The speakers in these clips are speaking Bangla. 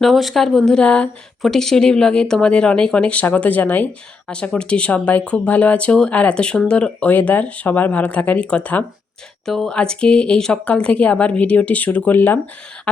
নমস্কার বন্ধুরা, ফটিক শিউলি ব্লগে তোমাদের অনেক অনেক স্বাগত জানাই। আশা করছি সবাই খুব ভালো আছো আর এত সুন্দর ওয়েদার সবার ভালো থাকারই কথা। তো আজকে এই সকাল থেকে আবার ভিডিওটি শুরু করলাম।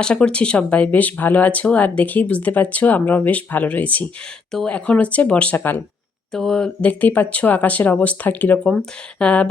আশা করছি সবাই বেশ ভালো আছো আর দেখেই বুঝতে পারছ আমরাও বেশ ভালো রয়েছি। তো এখন হচ্ছে বর্ষাকাল। তো দেখতেই পাচ্ছ আকাশের অবস্থা কীরকম।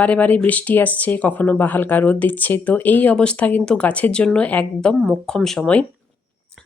বারে বারে বৃষ্টি আসছে, কখনো বা হালকা রোদ দিচ্ছে। তো এই অবস্থা কিন্তু গাছের জন্য একদম মোক্ষম সময়।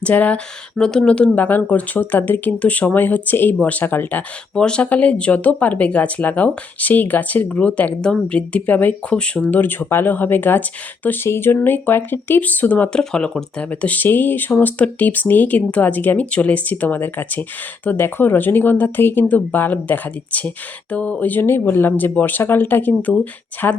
যারা নতুন নতুন বাগান করছ, তাদের কিন্তু সময় হচ্ছে এই বর্ষাকালটা। বর্ষাকালে যত পারবে গাছ লাগাও, সেই গাছের গ্রোথ একদম বৃদ্ধি পাবে, খুব সুন্দর ঝোপালো হবে গাছ। তো সেই জন্যই কয়েকটি টিপস শুধুমাত্র ফলো করতে হবে। তো সেই সমস্ত টিপস নিয়েই কিন্তু আজকে আমি চলে এসেছি তোমাদের কাছে। তো দেখো, রজনীগন্ধার থেকে কিন্তু বাল্ব দেখা দিচ্ছে। তো ওই জন্যই বললাম যে, বর্ষাকালটা কিন্তু ছাদ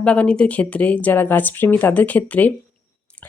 বাগানিদের ক্ষেত্রে, যারা গাছপ্রেমী তাদের ক্ষেত্রে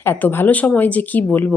এত ভালো সময় যে কি বলব?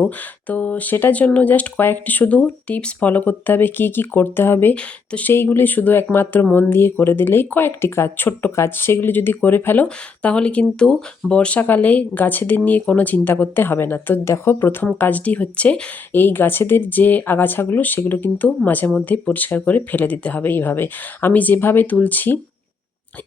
তো সেটার জন্য জাস্ট কয়েকটি শুধু টিপস ফলো করতে হবে, কি কি করতে হবে। তো সেইগুলি শুধু একমাত্র মন দিয়ে করে দিলেই কয়েকটি কাজ, ছোট্ট কাজ, সেগুলি যদি করে ফেলো, তাহলে কিন্তু বর্ষাকালে গাছেদের নিয়ে কোনো চিন্তা করতে হবে না। তো দেখো, প্রথম কাজটি হচ্ছে এই গাছেদের যে আগাছাগুলো, সেগুলো কিন্তু মাঝে মধ্যে পরিষ্কার করে ফেলে দিতে হবে এইভাবে। আমি যেভাবে তুলছি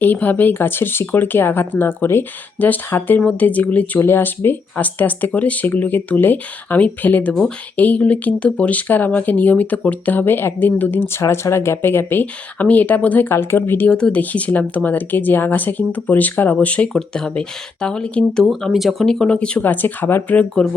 এইভাবেই গাছের শিকড়কে আঘাত না করে জাস্ট হাতের মধ্যে যেগুলি চলে আসবে, আস্তে আস্তে করে সেগুলোকে তুলে আমি ফেলে দেবো। এইগুলো কিন্তু পরিষ্কার আমাকে নিয়মিত করতে হবে, একদিন দুদিন ছাড়া ছাড়া গ্যাপে গ্যাপে। আমি এটা বোধহয় কালকের ভিডিওতেও দেখিয়েছিলাম তোমাদেরকে যে আগাছা কিন্তু পরিষ্কার অবশ্যই করতে হবে। তাহলে কিন্তু আমি যখনই কোনো কিছু গাছে খাবার প্রয়োগ করব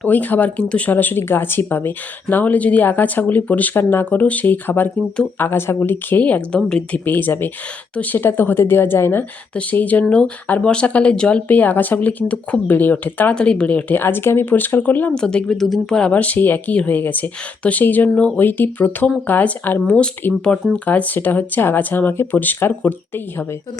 ওই খাবার কিন্তু সরাসরি গাছই পাবে। না হলে যদি আগাছাগুলি পরিষ্কার না করো, সেই খাবার কিন্তু আগাছাগুলি খেয়ে একদম বৃদ্ধি পেয়ে যাবে। তো সেটা তো হতে দেওয়া যায় না। তো সেই জন্য আর বর্ষাকালে জল পেয়ে আগাছাগুলি কিন্তু খুব বেড়ে ওঠে, তাড়াতাড়ি বেড়ে ওঠে। আজকে আমি পরিষ্কার করলাম, তো দেখবে দুদিন পর আবার সেই একই হয়ে গেছে। তো সেই জন্য ওইটি প্রথম কাজ আর মোস্ট ইম্পর্ট্যান্ট কাজ সেটা হচ্ছে আগাছা আমাকে পরিষ্কার করতেই হবে। তো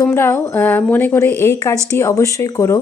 তোমরাও মনে করে এই কাজটি অবশ্যই করো।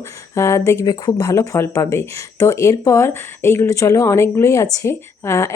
দেখবে খুব ভালো ফল পাবে। তো এরপর এইগুলো চলো অনেকগুলোই আছে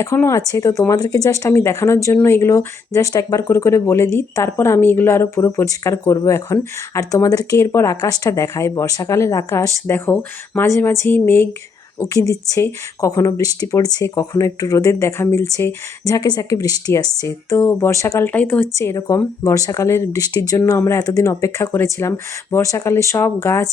এখনও আছে। তো তোমাদেরকে জাস্ট আমি দেখানোর জন্য এগুলো জাস্ট একবার করে করে বলে দিই। তারপর আমি এগুলো আরও পুরো পরিষ্কার করব এখন। আর তোমাদেরকে এরপর আকাশটা দেখায় বর্ষাকালের আকাশ, দেখো, মাঝে মাঝেই মেঘ উকি দিচ্ছে, কখনো বৃষ্টি পড়ছে, কখনো একটু রোদের দেখা মিলছে, ঝাঁকে ঝাঁকে বৃষ্টি আসছে। তো বর্ষাকালটাই তো হচ্ছে এরকম। বর্ষাকালের বৃষ্টির জন্য আমরা এতদিন অপেক্ষা করেছিলাম। বর্ষাকালে সব গাছ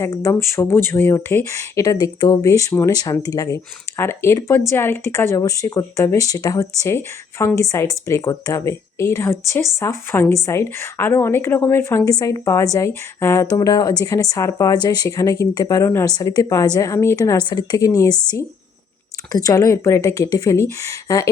একদম সবুজ হয়ে ওঠে, এটা দেখতেও বেশ মনে শান্তি লাগে। আর এরপর যে আরেকটি কাজ অবশ্যই করতে হবে, সেটা হচ্ছে ফাঙ্গিসাইড স্প্রে করতে হবে। এর হচ্ছে সাফ ফাঙ্গিসাইড। আরও অনেক রকমের ফাঙ্গিসাইড পাওয়া যায়। তোমরা যেখানে সার পাওয়া যায় সেখানে কিনতে পারো, নার্সারিতে পাওয়া যায়। আমি এটা নার্সারির থেকে নিয়ে এসেছি। তো চলো এরপর এটা কেটে ফেলি।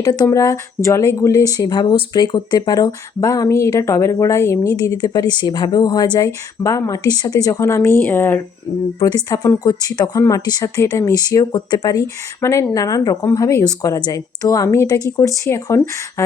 এটা তোমরা জলে গুলে সেভাবেও স্প্রে করতে পারো বা আমি এটা টবের গোড়ায় এমনি দিয়ে দিতে পারি, সেভাবেও হওয়া যায় বা মাটির সাথে যখন আমি প্রতিস্থাপন করছি তখন মাটির সাথে এটা মিশিয়েও করতে পারি। মানে নানান রকমভাবে ইউজ করা যায়। তো আমি এটা কি করছি এখন?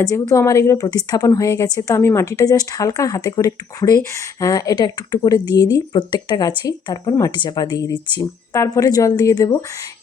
যেহেতু আমার এগুলো প্রতিস্থাপন হয়ে গেছে, তো আমি মাটিটা জাস্ট হালকা হাতে করে একটু খুঁড়ে এটা একটু একটু করে দিয়ে দিই প্রত্যেকটা গাছেই। তারপর মাটি চাপা দিয়ে দিচ্ছি। তারপরে জল দিয়ে দেব।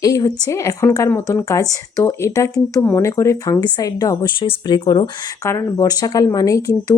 এই হচ্ছে এখনকার মতন কাজ। তো এটা কিন্তু মনে করে ফাঙ্গিসাইডটা অবশ্যই স্প্রে করো। কারণ বর্ষাকাল মানেই কিন্তু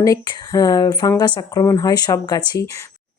অনেক ফাঙ্গাস আক্রমণ হয় সব গাছেই।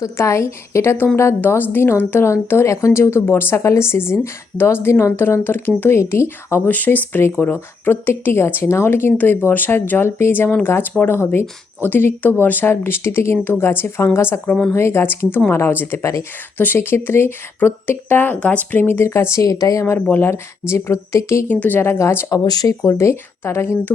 তো তাই এটা তোমরা দশ দিন অন্তর অন্তর, এখন যেহেতু বর্ষাকালের সিজন দশ দিন অন্তর অন্তর কিন্তু এটি অবশ্যই স্প্রে করো প্রত্যেকটি গাছে। নাহলে কিন্তু এই বর্ষার জল পেয়ে যেমন গাছ বড় হবে অতিরিক্ত বর্ষার বৃষ্টিতে কিন্তু গাছে ফাঙ্গাস আক্রমণ হয়ে গাছ কিন্তু মারাও যেতে পারে। তো সেক্ষেত্রে প্রত্যেকটা গাছপ্রেমীদের কাছে এটাই আমার বলার যে প্রত্যেকেই কিন্তু যারা গাছ অবশ্যই করবে, তারা কিন্তু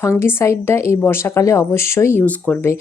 ফাঙ্গিসাইডটা এই বর্ষাকালে অবশ্যই ইউজ করবে।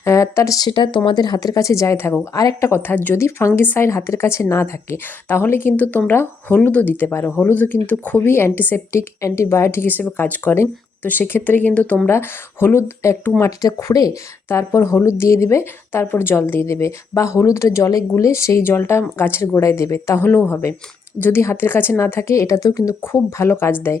তার সেটা তোমাদের হাতের কাছে যাই থাকুক। আর একটা কথা, যদি ফাঙ্গিসাইড হাতের কাছে না থাকে, তাহলে কিন্তু তোমরা হলুদও দিতে পারো। হলুদও কিন্তু খুবই অ্যান্টিসেপটিক অ্যান্টিবায়োটিক হিসেবে কাজ করে। তো সেক্ষেত্রে কিন্তু তোমরা হলুদ একটু মাটিটা খুঁড়ে তারপর হলুদ দিয়ে দিবে, তারপর জল দিয়ে দেবে বা হলুদটা জলে গুলে সেই জলটা গাছের গোড়ায় দেবে, তাহলেও হবে। যদি হাতের কাছে না থাকে, এটাতেও কিন্তু খুব ভালো কাজ দেয়।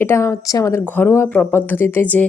এটা হচ্ছে আমাদের ঘরোয়া পদ্ধতিতে যে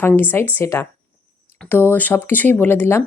ফাঙ্গিসাইড সেটা। তো সব কিছুই বলে দিলাম।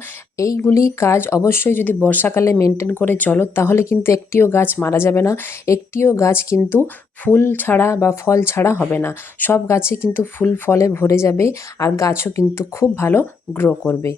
এইগুলি কাজ অবশ্যই যদি বর্ষাকালে মেনটেন করে চলো, তাহলে কিন্তু একটিও গাছ মারা যাবে না। একটিও গাছ কিন্তু ফুল ছাড়া বা ফল ছাড়া হবে না। সব গাছে কিন্তু ফুল ফলে ভরে যাবে আর গাছও কিন্তু খুব ভালো গ্রো করবে।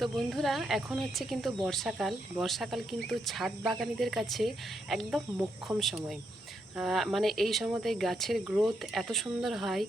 তো বন্ধুরা, এখন হচ্ছে কিন্তু বর্ষাকাল। বর্ষাকাল কিন্তু ছাদ বাগানিদের কাছে একদম মোক্ষম সময়। মানে এই সময়তে গাছের গ্রোথ এত সুন্দর হয়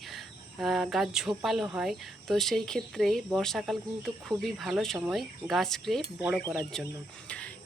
গাছ ঝোপালো হয়। তো সেই ক্ষেত্রে বর্ষাকাল কিন্তু খুবই ভালো সময় গাছকে বড় করার জন্য।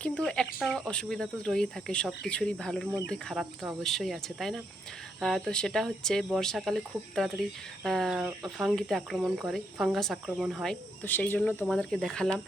কিন্তু একটা অসুবিধা তো রয়েই থাকে সব কিছুরই ভালোর মধ্যে খারাপ তো অবশ্যই আছে, তাই না? তো সেটা হচ্ছে বর্ষাকালে খুব তাড়াতাড়ি ফাঙ্গিতে আক্রমণ করে, ফাঙ্গাস আক্রমণ হয়। তো সেই জন্য তোমাদেরকে দেখালাম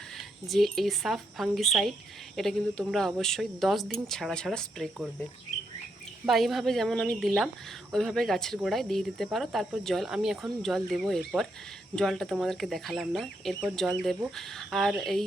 যে এই সাফ ফাঙ্গিসাইড, এটা কিন্তু তোমরা অবশ্যই দশ দিন ছাড়া ছাড়া স্প্রে করবে। বা এইভাবে যেমন আমি দিলাম, ওইভাবে গাছের গোড়ায় দিয়ে দিতে পারো। তারপর জল, আমি এখন জল দেব এরপর। জলটা তোমাদেরকে দেখালাম না। এরপর জল দেব। আর এই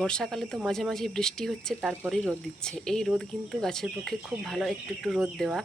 বর্ষাকালে তো মাঝে মাঝে বৃষ্টি হচ্ছে, তারপরেই রোদ দিচ্ছে। এই রোদ কিন্তু গাছের পক্ষে খুব ভালো, একটু একটু রোদ দেওয়া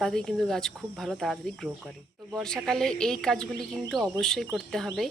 তাতেই কিন্তু গাছ খুব ভালো তাড়াতাড়ি গ্রো করে। তো বর্ষাকালে এই কাজগুলি কিন্তু অবশ্যই করতে হবে।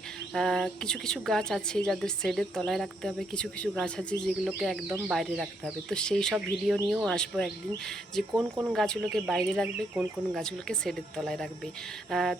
কিছু কিছু গাছ আছে যাদের শেডের তলায় রাখতে হবে, কিছু কিছু গাছ আছে যেগুলোকে একদম বাইরে রাখতে হবে। তো সেই সব ভিডিও নিয়েও আসব একদিন যে কোন কোন গাছগুলোকে বাইরে রাখবে, কোন কোন গাছগুলোকে শেডের তলায় রাখবে।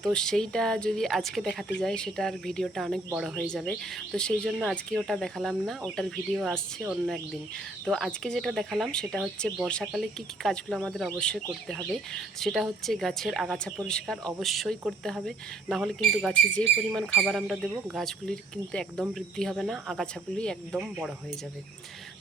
তো সেইটা যদি আজকে দেখাতে যায় সেটার ভিডিওটা অনেক বড় হয়ে যাবে। তো সেই জন্য আজকে ওটা দেখালাম না, ওটার ভিডিও আসছে অন্য একদিন। তো আজকে যেটা দেখালাম, সেটা হচ্ছে বর্ষাকালে কি কি কাজগুলো আমাদের অবশ্যই করতে হবে। সেটা হচ্ছে গাছের আগাছা পরিষ্কার, অবশ্যই করতে হবে। না হলে কিন্তু গাছে যে পরিমাণ খাবার আমরা দেবো, গাছগুলির কিন্তু একদম বৃদ্ধি হবে না, আগাছাগুলি একদম বড় হয়ে যাবে।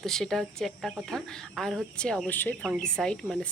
তো সেটা হচ্ছে একটা কথা। আর হচ্ছে অবশ্যই ফাঙ্গিসাইড মানে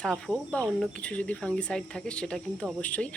সাফ হোক বা অন্য কিছু যদি ফাঙ্গিসাইড থাকে, সেটা কিন্তু অবশ্যই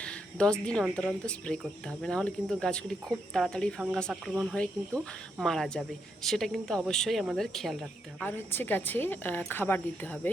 দশ দিন অন্তর অন্তর স্প্রে করতে হবে। নাহলে কিন্তু গাছগুলি খুব তাড়াতাড়ি ফাঙ্গাস আক্রমণ হয়ে কিন্তু মারা যাবে। সেটা কিন্তু অবশ্যই আমাদের খেয়াল রাখতে হবে। আর হচ্ছে গাছে খাবার দিতে হবে।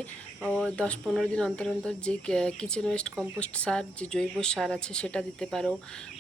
ও, দশ পনেরো দিন অন্তর অন্তর যে কিচেন ওয়েস্ট কম্পোস্ট সার, যে জৈব সার আছে, সেটা দিতে পারো।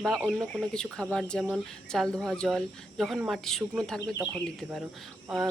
বা অন্য কোনো কিছু খাবার, যেমন চাল ধোয়া জল, যখন মাটি শুকনো থাকবে, তখন দিতে পারো।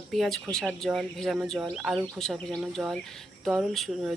পেঁয়াজ খোসার জল, ভেজানো জল, আলুর খোসা, ভেজানো জল, তরল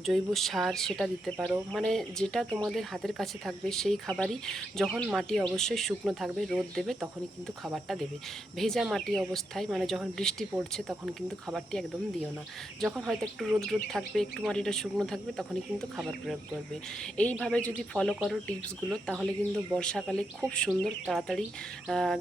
জৈব সার সেটা দিতে পারো। মানে যেটা তোমাদের হাতের কাছে থাকবে সেই খাবারই যখন মাটি অবশ্যই শুকনো থাকবে, রোদ দেবে, তখনই কিন্তু খাবারটা দেবে। ভেজা মাটি অবস্থায় মানে যখন বৃষ্টি পড়ছে, তখন কিন্তু খাবারটি একদম দিও না। যখন হয়তো একটু রোদ রোদ থাকবে, একটু মাটিটা শুকনো থাকবে, তখনই কিন্তু খাবার প্রয়োগ করবে। এইভাবে যদি ফলো করো টিপসগুলো তাহলে কিন্তু বর্ষাকালে খুব সুন্দর, তাড়াতাড়ি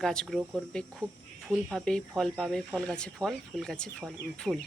গাছ গ্রো করবে, খুব ফুল পাবে, ফল পাবে, ফল গাছে ফল, ফুল গাছে ফল ফুল।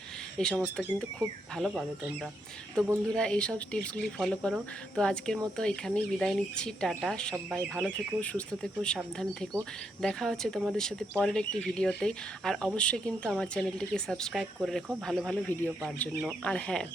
এই সমস্ত কিন্তু খুব ভালো পাবে তোমরা। তো বন্ধুরা, এইসব টিপসগুলি ফলো করো। তো আজকের মতো এখানেই বিদায় নিচ্ছি। টাটা, সবাই ভালো থেকো, সুস্থ থেকো, সাবধানে থেকো। দেখা হচ্ছে তোমাদের সাথে পরের একটি ভিডিওতে। আর অবশ্যই কিন্তু আমার চ্যানেলটিকে সাবস্ক্রাইব করে রেখো ভালো ভালো ভিডিও পাওয়ার জন্য। আর হ্যাঁ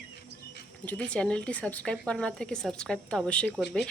যদি চ্যানেলটি সাবস্ক্রাইব করা না থাকে, সাবস্ক্রাইব তো অবশ্যই করবে।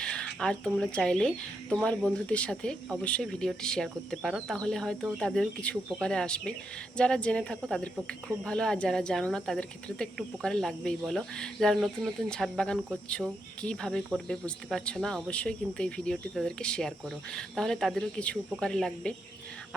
আর তোমরা চাইলে তোমার বন্ধুদের সাথে অবশ্যই ভিডিওটি শেয়ার করতে পারো। তাহলে হয়তো তাদেরও কিছু উপকারে আসবে। যারা জেনে থাকো, তাদের পক্ষে খুব ভালো। আর যারা জানো না, তাদের ক্ষেত্রে তো একটু উপকারে লাগবেই বলো। যারা নতুন নতুন ছাদ বাগান করছ, কীভাবে করবে বুঝতে পারছ না, অবশ্যই কিন্তু এই ভিডিওটি তাদেরকে শেয়ার করো। তাহলে তাদেরও কিছু উপকারে লাগবে।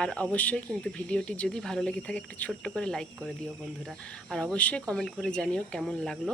আর অবশ্যই কিন্তু ভিডিওটি যদি ভালো লেগে থাকে, একটু ছোট্ট করে লাইক করে দিও বন্ধুরা। আর অবশ্যই কমেন্ট করে জানিও কেমন লাগল।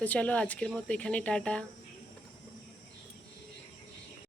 তো চলো আজকের মতো এখানে টাটা।